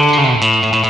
Música